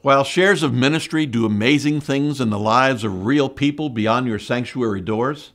While shares of ministry do amazing things in the lives of real people beyond your sanctuary doors,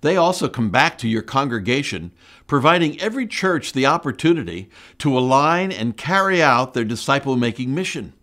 they also come back to your congregation, providing every church the opportunity to align and carry out their disciple making mission.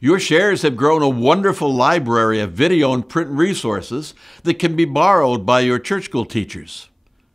Your shares have grown a wonderful library of video and print resources that can be borrowed by your church school teachers,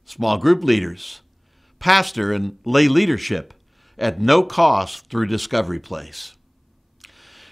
small group leaders, pastor, and lay leadership at no cost through Discovery Place.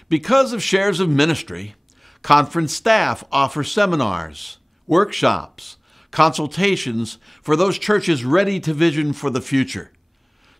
Because of shares of ministry, conference staff offer seminars, workshops, consultations for those churches ready to vision for the future,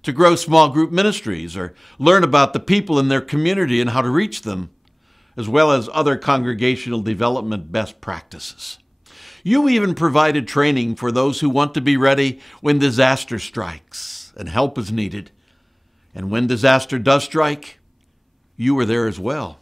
to grow small group ministries, or learn about the people in their community and how to reach them, as well as other congregational development best practices. You even provided training for those who want to be ready when disaster strikes and help is needed. And when disaster does strike, you were there as well.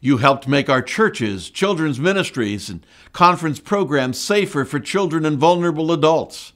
You helped make our churches, children's ministries, and conference programs safer for children and vulnerable adults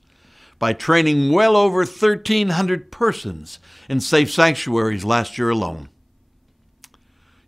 by training well over 1,300 persons in safe sanctuaries last year alone.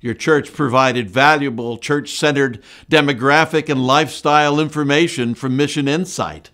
Your church provided valuable church centered demographic and lifestyle information from MissionInsite,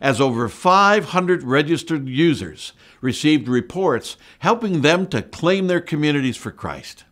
as over 500 registered users received reports helping them to claim their communities for Christ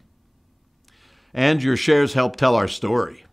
and your shares help tell our story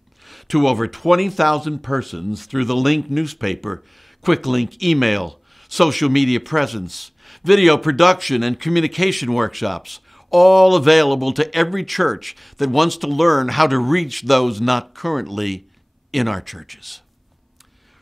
to over 20,000 persons through the Link newspaper, quick link email, social media presence, video production, and communication workshops, all available to every church that wants to learn how to reach those not currently in our churches.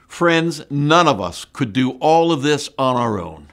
Friends, none of us could do all of this on our own.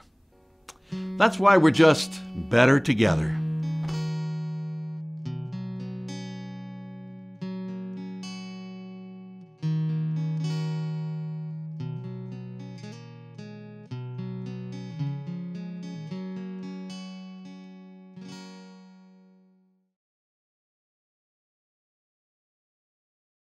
That's why we're just better together.